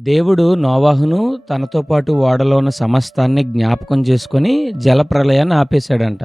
దేవుడు నోవాహును తనతో పాటు ఓడలో ఉన్న సమస్తాన్ని జ్ఞాపకం చేసుకొని జలప్రలయాన్ని ఆపేశాడంట.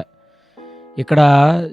ఇక్కడ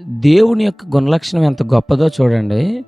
దేవుని యొక్క గుణలక్షణం ఎంత గొప్పదో చూడండి.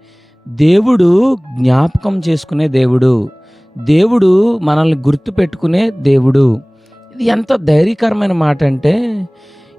దేవుడు జ్ఞాపకం చేసుకునే దేవుడు. దేవుడు మనల్ని గుర్తు పెట్టుకునే దేవుడు. ఇది ఎంత ధైర్యకరమైన మాట అంటే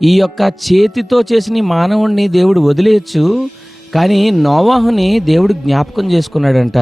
ఈ యొక్క చేతితో చేసిన మానవుణ్ణి దేవుడు వదిలేయచ్చు కానీ నోవాహుని దేవుడు జ్ఞాపకం చేసుకున్నాడంట.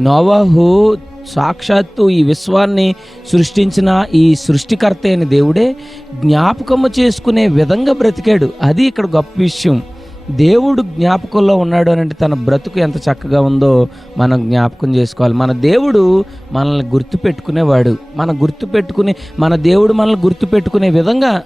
నోవాహు సాక్షాత్తు ఈ విశ్వాన్ని సృష్టించిన ఈ సృష్టికర్త అయిన దేవుడే జ్ఞాపకము చేసుకునే విధంగా బ్రతికాడు. అది ఇక్కడ గొప్ప విషయం. దేవుడు జ్ఞాపకంలో ఉన్నాడు అని అంటే తన బ్రతుకు ఎంత చక్కగా ఉందో మనం జ్ఞాపకం చేసుకోవాలి. మన దేవుడు మనల్ని గుర్తు పెట్టుకునేవాడు మన గుర్తుపెట్టుకునే మన దేవుడు మనల్ని గుర్తుపెట్టుకునే విధంగా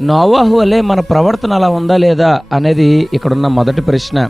నోవాహు వలె మన ప్రవర్తన అలా ఉందా లేదా అనేది ఇక్కడున్న మొదటి ప్రశ్న.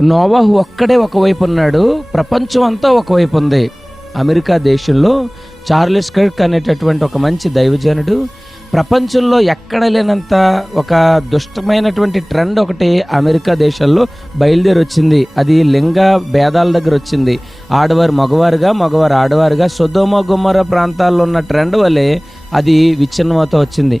నోవాహు ఒక్కడే ఒకవైపు ఉన్నాడు. ప్రపంచం అంతా ఒకవైపు ఉంది. అమెరికా దేశంలో చార్లెస్ కర్క్ అనేటటువంటి ఒక మంచి దైవజనుడు. ప్రపంచంలో ఎక్కడ లేనంత ఒక దుష్టమైనటువంటి ట్రెండ్ ఒకటి అమెరికా దేశంలో బయలుదేరి వచ్చింది అది లింగ భేదాల దగ్గర వచ్చింది. ఆడవారు మగవారుగా మగవారు ఆడవారుగా సుధోమ గుమ్మర ప్రాంతాల్లో ఉన్న ట్రెండ్ వల్లే అది విచ్ఛిన్నమవుతూ వచ్చింది.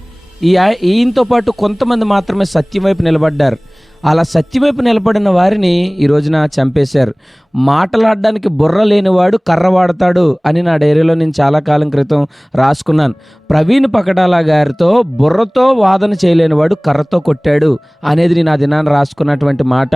ఈ ఈయనతో పాటు కొంతమంది మాత్రమే సత్యం వైపు నిలబడ్డారు. అలా సత్యవైపు నిలబడిన వారిని ఈ రోజున చంపేశారు. మాటలాడడానికి బుర్ర లేనివాడు కర్ర వాడతాడు అని నా డైరీలో నేను చాలా కాలం క్రితం రాసుకున్నాను. ప్రవీణ్ పకడాల గారితో బుర్రతో వాదన చేయలేనివాడు కర్రతో కొట్టాడు అనేది నేను ఆ దినాన్ని రాసుకున్నటువంటి మాట.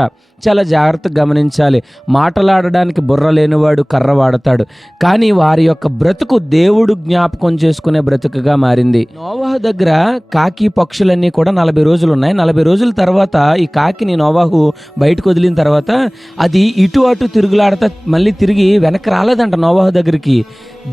చాలా జాగ్రత్తగా గమనించాలి. మాటలాడడానికి బుర్ర లేనివాడు కర్ర వాడతాడు. కానీ వారి యొక్క బ్రతుకు దేవుడు జ్ఞాపకం చేసుకునే బ్రతుకుగా మారింది. నోవాహ దగ్గర కాకి పక్షులన్నీ కూడా నలభై రోజులు ఉన్నాయి నలభై రోజుల తర్వాత ఈ కాకి నేను నోవాహు బయటకు వదిలిన తర్వాత అది ఇటు అటు తిరుగులాడతా మళ్ళీ తిరిగి వెనక్కి రాలేదంట నోవాహు దగ్గరికి.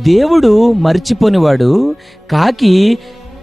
దేవుడు మర్చిపోనివాడు కాకి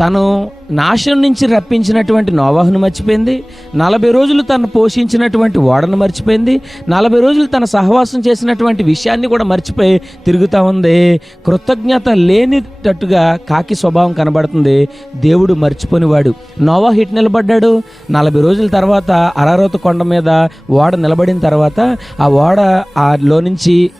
తను నాశనం నుంచి రప్పించినటువంటి నోవాహును మర్చిపోయింది. నలభై రోజులు తను పోషించినటువంటి ఓడను మర్చిపోయింది. నలభై రోజులు తన సహవాసం చేసినటువంటి విషయాన్ని కూడా మర్చిపోయి తిరుగుతూ ఉంది. కృతజ్ఞత లేనిటట్టుగా కాకి స్వభావం కనబడుతుంది. దేవుడు మర్చిపోనివాడు. నోవా హిట్ నిలబడ్డాడు. నలభై రోజుల తర్వాత అరారోత కొండ మీద ఓడ నిలబడిన తర్వాత ఆ ఓడ ఆలో నుంచి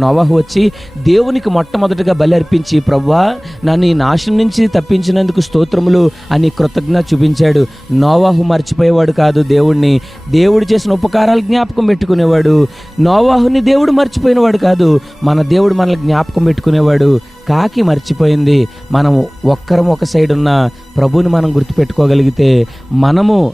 నోవాహు వచ్చి దేవునికి మొట్టమొదటిగా బలి అర్పించి ప్రవ్వా నన్ను ఈ నాశనం నుంచి తప్పించినందుకు స్తోత్రములు అని కృతజ్ఞత చూపించాడు. నోవాహు మర్చిపోయేవాడు కాదు దేవుణ్ణి. దేవుడు చేసిన ఉపకారాలు జ్ఞాపకం పెట్టుకునేవాడు. నోవాహుని దేవుడు మర్చిపోయినవాడు కాదు మన దేవుడు మనల్ని జ్ఞాపకం పెట్టుకునేవాడు. కాకి మర్చిపోయింది. మనం ఒక్కరం ఒక సైడ్ ఉన్న ప్రభుని మనం గుర్తుపెట్టుకోగలిగితే మనము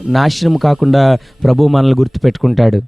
నాశనం కాకుండా ప్రభు మనల్ని గుర్తుపెట్టుకుంటాడు.